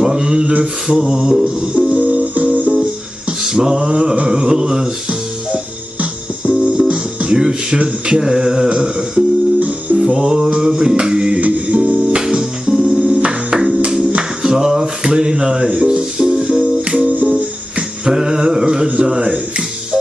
wonderful, it's marvelous. You should care for me. Softly nice, paradise.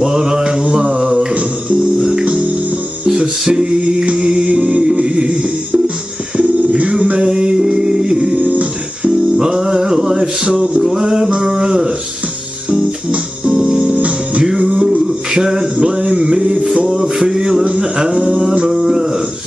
What I love to see. My life so glamorous. You can't blame me for feeling amorous.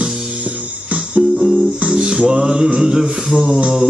It's wonderful,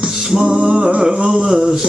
it's marvelous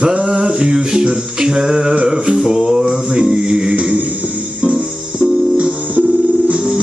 that you should care for me.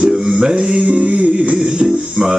You made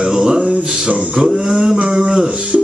my life so glamorous.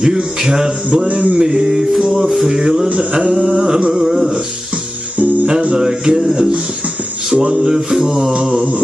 You can't blame me for feeling amorous. And I guess it's wonderful,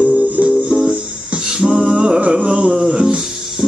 it's marvelous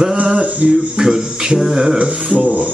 that you could care for,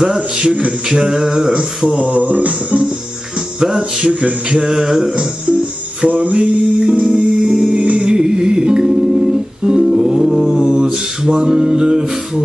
that you could care for, that you could care for me. Oh, it's wonderful.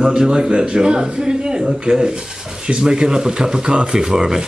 How'd you like that, Joe? Yeah, pretty good. Okay. She's making up a cup of coffee for me.